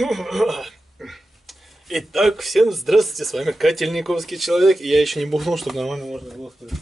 Итак, всем здравствуйте, с вами Котельниковский человек, и я еще не бухнул, чтобы нормально можно было сказать.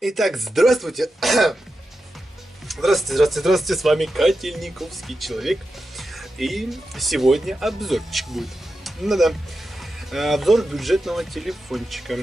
Итак, здравствуйте. Здравствуйте, здравствуйте, здравствуйте, с вами Котельниковский человек. И сегодня обзорчик будет. Ну да, обзор бюджетного телефончика.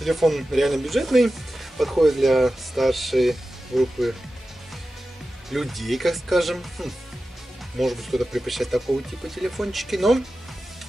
Телефон реально бюджетный, подходит для старшей группы людей, как скажем. Хм, может быть, кто-то предпочитает такого типа телефончики, но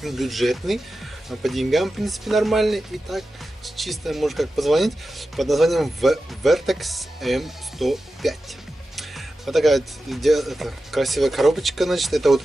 бюджетный, а по деньгам, в принципе, нормальный. И так, чисто можно как позвонить под названием Vertex M105. Вот такая это, красивая коробочка, значит, это вот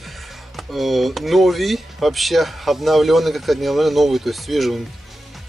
э, новый, вообще обновленный, как не новый, то есть свежий, он,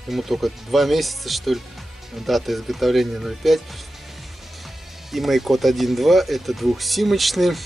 ему только два месяца, что ли, дата изготовления 05 и код 1.2 это двухсимочный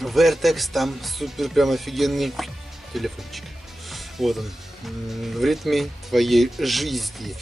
Vertex, там супер прям офигенный телефончик. Вот он, в ритме твоей жизни.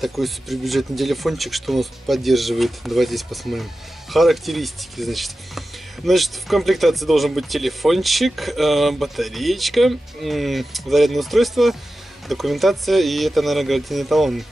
Такой супербюджетный телефончик, что у нас поддерживает. Давайте здесь посмотрим. Характеристики, значит. Значит, в комплектации должен быть телефончик, э, батареечка, зарядное устройство, документация и это, наверное, гарантийный талон.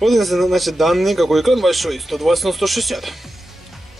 Вот, значит, данные, какой экран большой, 120 на 160.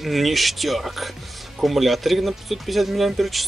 Ништяк. Аккумуляторик на 550 мАч.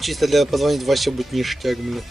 Чисто для позвонить вообще будет ништяк, блин.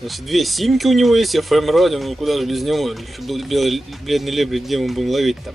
Значит, две симки у него есть, FM радио, ну куда же без него, бледный лебрь, где мы будем ловить там.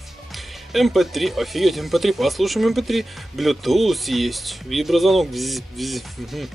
MP3, эм офигеть, MP3, эм послушаем MP3. Эм Bluetooth есть, виброзвонок, бз, угу.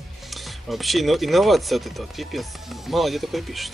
Вообще инновация от этого, пипец. Мало где такое пишет.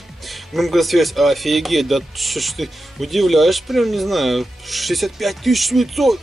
Связь, офигеть, да что ж ты удивляешь, прям не знаю, 65 тысяч цветов.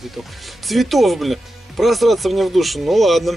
Цветов. Цветов, блин. Просраться мне в душу, ну ладно.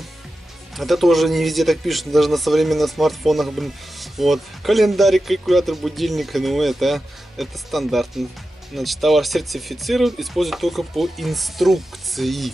Это тоже не везде так пишут, даже на современных смартфонах, блин. Вот. Календарик, калькулятор, будильник, ну это, это стандартно. Значит, товар сертифицируют, используют только по инструкции.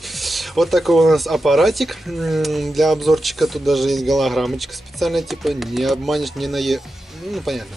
Вот такой у нас аппаратик для обзорчика. Тут даже есть голограммочка специальная, типа не обманешь, не на е... Ну, понятно.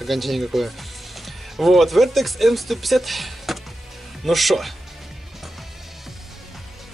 Окончание какое. Вот, Vertex M150. Ну что?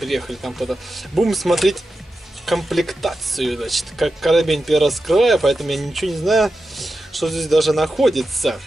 Приехали там туда. Будем смотреть комплектацию, значит, как карабин первого с поэтому я ничего не знаю, что здесь даже находится.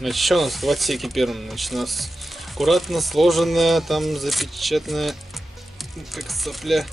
Значит, что у нас в отсеке первом? Значит, у нас аккуратно сложенная, там запечатанная, ну, как сопля.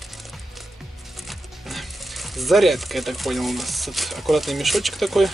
Зарядка, я так понял, у нас аккуратный мешочек такой.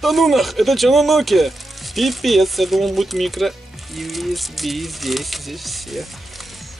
Да ну нах, это что, на Nokia? Пипец, я думал, будет микро USB здесь, здесь все.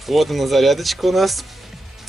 Вот она зарядочка у нас.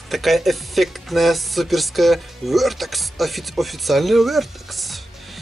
Такая эффектная, суперская Vertex, офи официальная Vertex.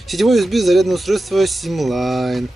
Сетевое USB зарядное устройство Simline.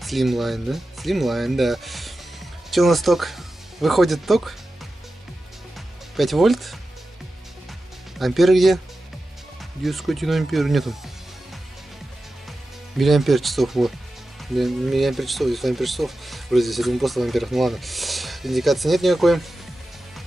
Slimline, да? Slimline, да. Что у нас ток? Выходит ток. 5 вольт. Ампер где? Где скотина ампер? Нету. Миллиампер часов, вот. Миллиампер часов, здесь ампер часов. Вроде здесь, я думаю, просто в амперах. Ну ладно. Индикации нет никакой.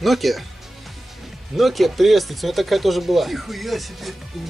Nokia. Nokia, приветствуйте, у меня такая тоже была. Нихуя себе.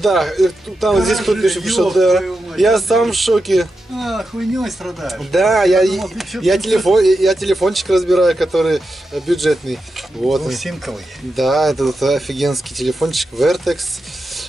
Да, э, там вот здесь кто-то пишет, пишет, да. Я сам в шоке. А, хуйней страдаешь. Да, я, я, я, телефон, я телефончик разбираю, который э, бюджетный. Вот. Двухсимковый. Да, это вот офигенский телефончик Vertex.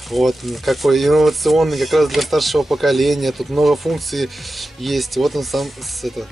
Вот, какой инновационный, как раз для старшего поколения. Тут много функций есть. Вот он сам, с, это,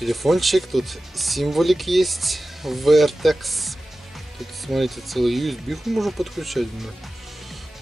телефончик. Тут символик есть. Vertex Тут, смотрите, целый USB можно подключать.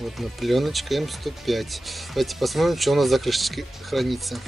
Вот на пленочка М105. Давайте посмотрим, что у нас за крышечкой хранится.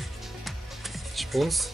Чпунс.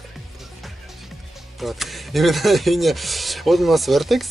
Вот. Именно меня. Вот у нас Vertex.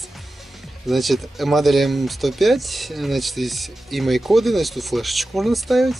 Значит, модель М105. Значит, здесь email коды. Значит, тут флешечку можно ставить.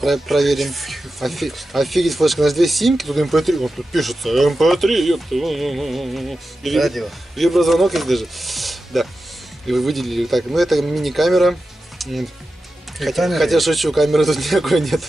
Про проверим. Офи офигеть, флешка. У нас две симки. Тут MP3. Вот тут пишется MP3. Радио. Виброзвонок есть даже. Да и вы выделили так. Ну, это мини-камера. Хотя, хотя шучу, камеры тут никакой нет.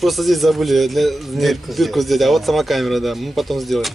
Просто здесь забыли для, дырку, дырку сделать. А вот сама камера, да, мы потом сделаем.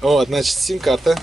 Вот, значит, сим-карта.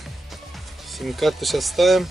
Сим-карту сейчас ставим.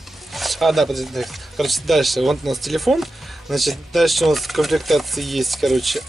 А, да, подожди, да. короче, дальше. Вот у нас телефон. Значит, дальше у нас в комплектации есть, короче,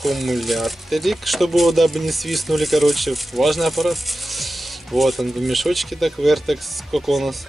аккумуляторик, чтобы его дабы не свистнули, короче, важный аппарат. Вот он в мешочке так, Vertex, сколько у нас?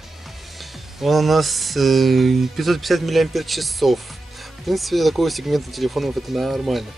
Он у нас э, 550 миллиампер часов. В принципе, для такого сегмента телефонов это нормально.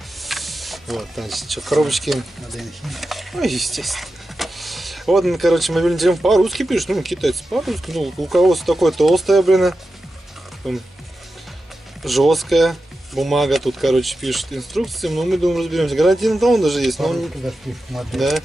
Вот, значит, что, инхи. ну, естественно. Вот, он, короче, мобильный телефон по-русски пишет, ну, китайцы по-русски, ну, у кого такое толстое, блин, там, жесткая бумага, тут, короче, пишет инструкции, но мы, думаем, разберемся. Гарантийный талон даже есть, но он-. Да.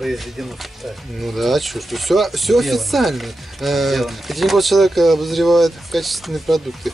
Произведено в Китае. Ну да, что все, все Сделано. официально. Э, Сделано. Категория человека обозревает качественные продукты.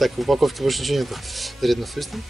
Так, в упаковке больше ничего нету. Зарядно слышно?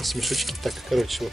Смешочки. Так, короче, вот.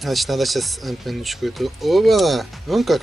Значит, надо сейчас пеночку эту. Оба! Вон как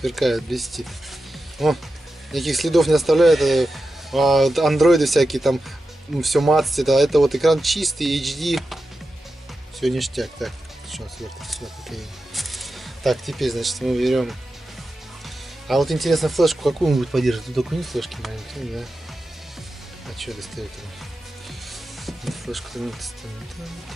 сверкает, блестит. О, никаких следов не оставляет. э, а, андроиды всякие там все мацать. Это, это вот экран чистый, HD. Все ништяк. Так, что сверток сюда поклеим. Так, теперь, значит, мы берем. А вот интересно, флешку какую он будет поддерживать? Тут только не флешки маленькие, да? А что доставить его? Ну, флешку-то не надо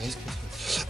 А?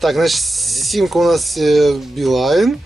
Так, значит, симка у нас э, Билайн.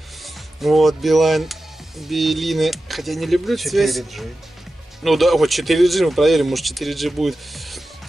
Вот, Билайн, Билины. Хотя не люблю связь. 4G. Ну да, вот 4G мы проверим, может 4G будет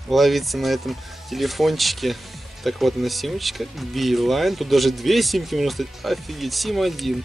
ловиться на этом телефончике. Так вот, на симочка, Билайн, тут даже две симки можно сказать, офигеть, сим 1.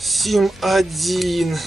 Сим 1.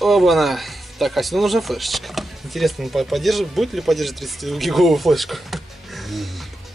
Оба-на. Так, а сюда нужна флешечка. Интересно, он по- поддержит, будет ли поддерживать 32 гиговую флешку?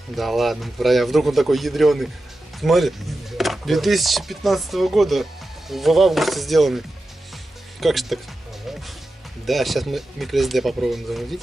Да ладно, проверяем. Вдруг он такой ядреный. Смотри, 2015 года в августе сделанный. Как же так? Да, сейчас мы microSD попробуем замутить.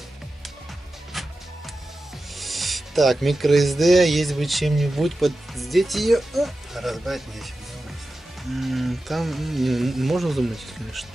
Так, microSD, есть бы чем-нибудь поддеть ее. А, разбавить нечем. Там можно замутить, конечно.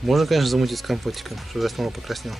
Можно, конечно, замутить с компотиком, чтобы я снова покраснел.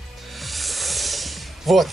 Вот.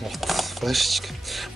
Вот, флешечка.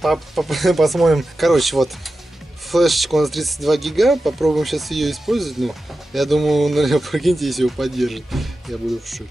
По- по- Посмотрим. Короче, вот. Флешечка у нас 32 гига. Попробуем сейчас ее использовать. Ну, я думаю, ну, прикиньте, если его поддержит. Я буду в шоке.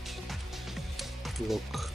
Лок.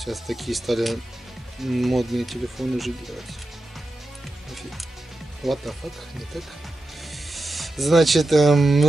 Сейчас такие стали модные телефоны же делать. Офиг. What the fuck? Не так? Значит, эм,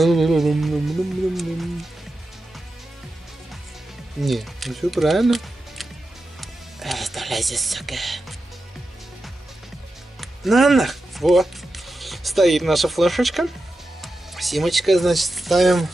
не, ну все правильно. Оставляйте, сука. На нах. Вот. Стоит наша флешечка. Симочка, значит, ставим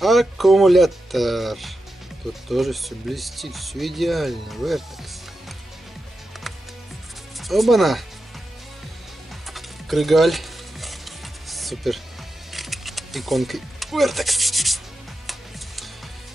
аккумулятор. Тут тоже все блестит, все идеально. Vertex. Оба-на. Крыгаль. Супер. Иконкой. Vertex.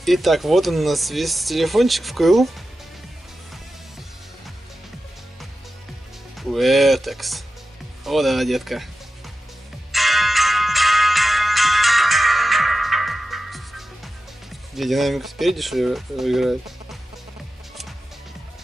Итак, вот он у нас весь телефончик вкл. Vertex. О да, детка. Где динамика спереди что ли э, играет?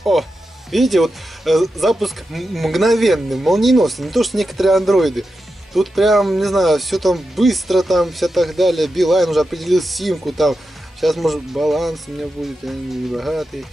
О, видите, вот э, запуск мгновенный, молниеносный, не то что некоторые андроиды. Тут прям, не знаю, все там быстро, там, все так далее. Билайн уже определил симку там. Сейчас, может, баланс у меня будет, я не богатый.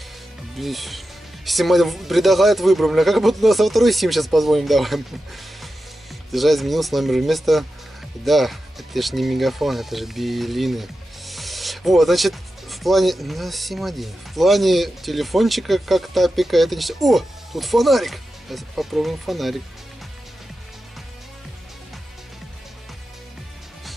Блин, Сима предлагает выбор, бля, как будто на со второй сим сейчас позвоним, давай. Держа изменился номер вместо... Да, это ж не мегафон, это же билины. Вот, значит, в плане... Ну, сим 1. В плане телефончика как тапика, это не... О, тут фонарик. Сейчас попробуем фонарик.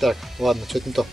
Так, ладно, что-то не то.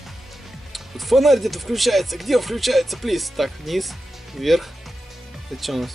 Тут фонарь где-то включается. Где он включается, плиз? Так, вниз, вверх. Это что у нас?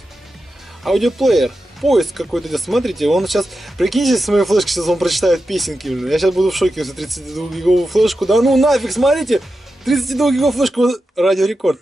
Аудиоплеер. Поиск какой-то идет. Смотрите, он сейчас... Прикиньте, с моей флешки сейчас он прочитает песенки. блин. Я сейчас буду в шоке за 32-гиговую флешку. Да ну нафиг, смотрите! 32-гиговую флешку радиорекорд.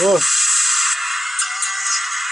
О.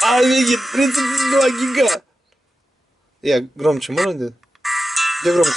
Офигеть, 32 гига! Я громче можно делать? Где громкость?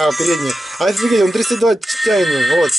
А, передний. А, офигеть, он 32 тянет, вот.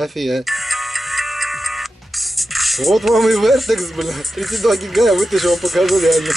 Офигеть. Вот вам и Vertex, блин. 32 гига, я вытащу, вам покажу реально.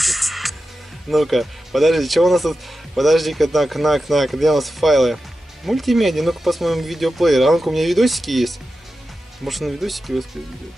Ну-ка, подожди, что у нас тут? Подожди-ка, так, нак, нак, где у нас файлы? Мультимедиа, ну-ка посмотрим видеоплеер. А ну-ка, у меня видосики есть. Может, на видосики воспроизведет?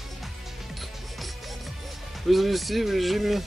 Воспроизвести в режиме...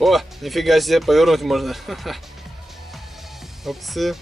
О, нифига себе, повернуть можно. Опции.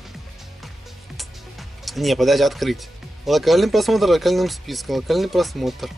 Не, подожди, открыть. Локальный просмотр локальным списком. Локальный просмотр.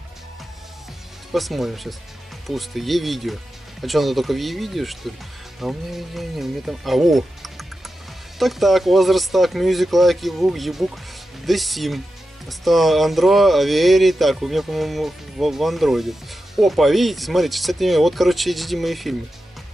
Посмотрим сейчас. Пусто. Е-видео. А что, оно только в Е-видео, что ли? А у меня видео не, у меня там... А, о! Так, так, возраст, так, music, like, ebook, ebook, the sim. 100 андро, авиэри, так, у меня, по-моему, в, в андроиде. Опа, видите, смотрите, с этими, вот, короче, HD мои фильмы.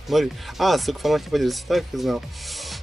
Смотри. А, ссылка в формате поделится, так, я знал.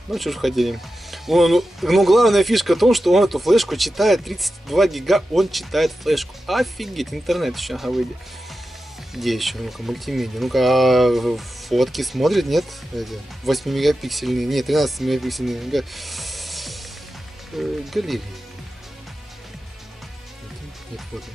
Ну, что ж хотели. Ну, ну, главная фишка в том, что он эту флешку читает 32 гига, он читает флешку. Офигеть, интернет еще, ага, выйди. Где еще? Ну-ка, мультимедиа. Ну-ка, а фотки смотрит, нет? Эти 8 мегапиксельные, нет, 13 мегапиксельные. Га... Э, галереи. Нет, фото.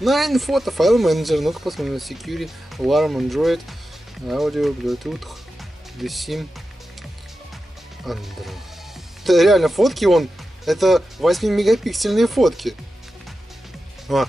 Nine фото, файл менеджер. Ну-ка посмотрим. Security, Alarm, Android, Audio, Bluetooth, DSIM, Android. Это реально фотки он. Это 8 мегапиксельные фотки. А,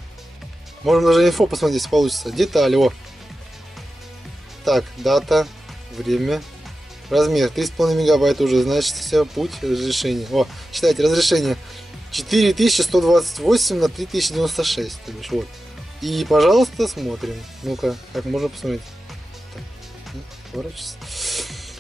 можно даже инфо посмотреть, если получится. Детали, о. Так, дата, время, размер. 3,5 мегабайта уже, значит, все, путь, разрешение. О, читайте, разрешение 4128 на 3096, то бишь, вот. И, пожалуйста, смотрим. Ну-ка, как можно посмотреть. Так, ну.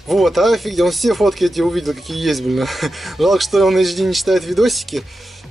Вот, а офигеть, он все фотки эти увидел, какие есть, блин. Жалко, что он HD не читает видосики.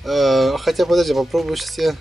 Э, хотя, подожди, попробую сейчас я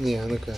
не, ну-ка.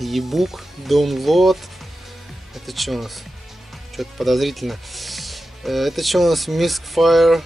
ebook, download. Это что у нас? Что-то подозрительно. Э, это что у нас? Misfire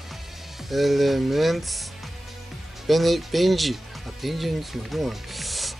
Elements PNG. А PNG не смотрю.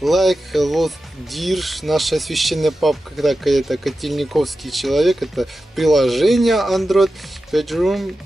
Like, Hello, Dirge, наша священная папка, так, это Котельниковский человек, это приложение Android, Bedroom,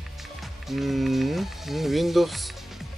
Windows,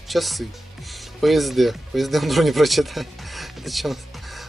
часы, PSD, PSD Android не прочитать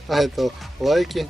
А, это лайки.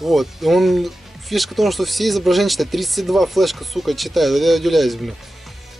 Вот. Он фишка в том, что все изображения читают. 32 флешка, сука, читают. Я удивляюсь, блин.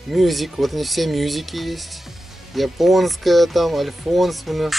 Мюзик, вот они все мюзики есть. Японская там, Альфонс, блин.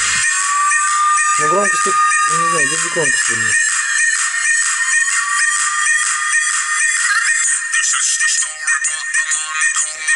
Ну громкость тут, не знаю, где громкость, блин.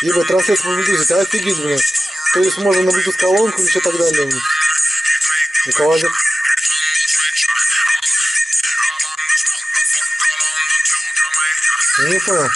Ибо трансляция по Bluetooth, офигеть, блин. То есть можно на Bluetooth колонку и еще так далее. Руководит. Я не понял.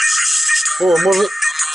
О, может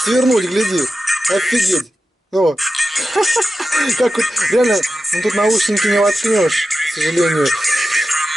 свернуть, гляди. Офигеть. О. Как вот, реально, ну тут наушники не воткнешь, к сожалению.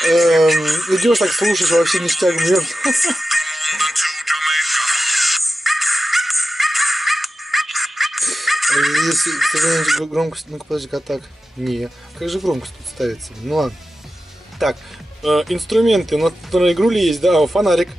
Эм, идешь так слушаешь, вообще ништяк мне. Здесь, к сожалению, громкость... Ну-ка, подожди-ка, так. Не. Как же громкость тут ставится? Ну ладно. Так, э, инструменты. У нас на игру ли есть, да, фонарик.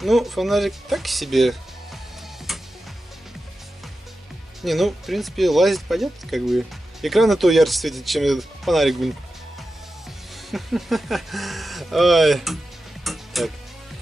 Ну, фонарик так себе. Не, ну, в принципе, лазить пойдет, как бы. Экран то ярче светит, чем этот фонарик, блин. Ай. Так.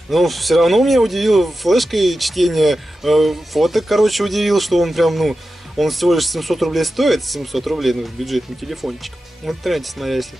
Ну, все равно меня удивило флешкой чтение э, фоток, короче, удивил, что он прям, ну, он всего лишь 700 рублей стоит, 700 рублей, ну, бюджетный телефончик. Вот тратите, смотря если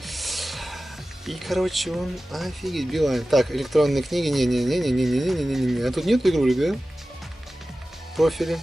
и, короче, он офигеть, Билайн. Так, электронные книги, не-не-не-не-не-не-не-не-не. А тут нет игрулек, да? Профили.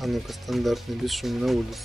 А ну-ка, стандартный, бесшумный на улице.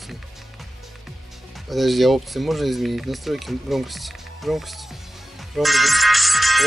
Подожди, а опции можно изменить? Настройки громкости. Громкость. Громкость.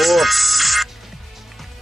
О!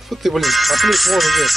Фу ты, блин, а плюс можно делать.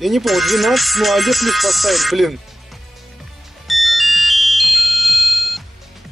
Я не помню, 12, ну а где плюс поставить, блин?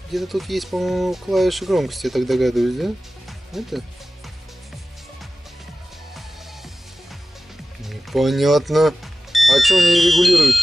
Где-то тут есть, по-моему, клавиши громкости, я так догадываюсь, да? Это? Непонятно. А что они регулируют?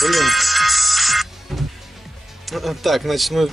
Блин. Так, значит, мы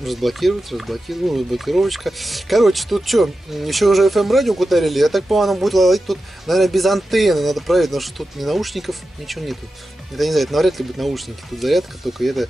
Разблокировать, разблокировать, ну, разблокировочка. Короче, тут что, еще уже FM радио кутарили. Я так понял, будет ловить тут, наверное, без антенны. Надо проверить, потому что тут ни наушников, ничего нету. Это не знаю, это навряд ли будут наушники. Тут зарядка только это...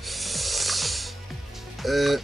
Э,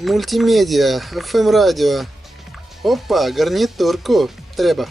мультимедиа, FM радио. Опа, гарнитурку треба.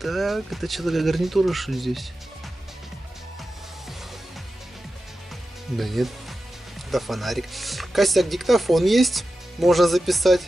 Так, это что такая гарнитура, что здесь? Да нет. Да фонарик. Косяк диктофон есть. Можно записать.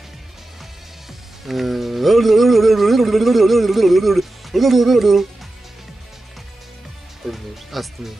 Останови.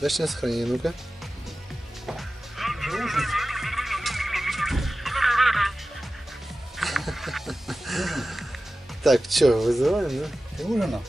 Дальше на сохранение, ну-ка. Так, что, вызываем, да? Ты ужинал?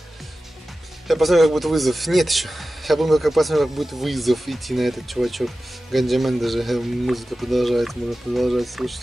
Сейчас посмотрим, как будет вызов. Нет еще. Сейчас будем как посмотрим, как будет вызов идти на этот чувачок. Ганджамен даже э, музыка продолжается, можно продолжать слушать.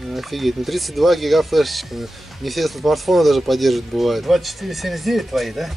Э, Офигеть. Ну 32 гига флешечка. Ну, Не все смартфоны даже поддерживают, бывает. 2479 твои, да?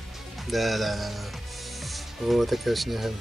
Да, да, да. да. Вот, так, конечно, ага.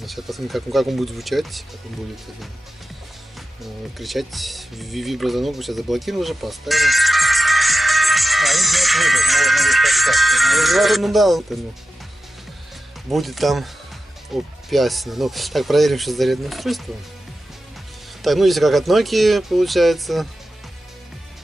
Ну, Сейчас посмотрим, как, он- как он будет звучать, как он будет это, э, кричать. Ви- Виброзаногу сейчас заблокировал уже, поставил. А, идет вызов, можно здесь подставить. Ну, да, ну, будет там опясно. Ну, так, проверим сейчас зарядное устройство. Так, ну, если как от Nokia получается.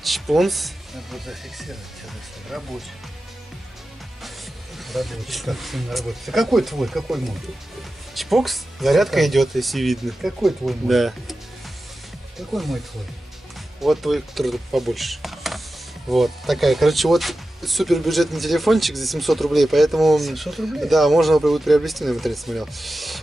Чпунс. Надо зафиксировать. Здесь рабочий. Рабочий. Как именно рабочий? А какой твой? Какой мой? Чпокс. Зарядка Так. идет, если видно. Какой твой мой? Да. Какой мой твой? Вот твой, который побольше. Вот, такая. Короче, вот супер бюджетный телефончик за 700 рублей, поэтому... 700 рублей? Да, можно его будет приобрести, на интернете смотрел.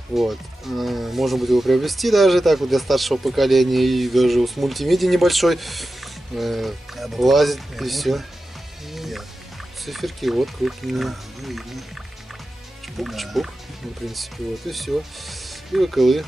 Вот. Э, Можно будет его приобрести даже так вот для старшего поколения и даже с мультимедией небольшой. Э, Лазит и все. Циферки, вот крупные. А, ну. Ну, в принципе, вот и все. И выколы.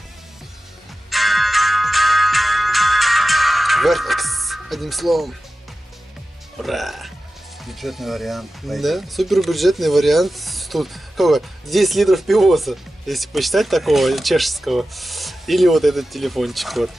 Вертекс. Одним словом. Ура! Бюджетный вариант. Да, супер бюджетный вариант. Тут какого? 10 литров пивоса, если посчитать такого чешского. Или вот этот телефончик. Вот.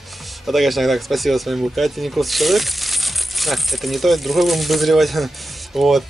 А так, конечно, так, спасибо с вами был Катя Николс человек. А, это не то, это другой будем обозревать. Вот.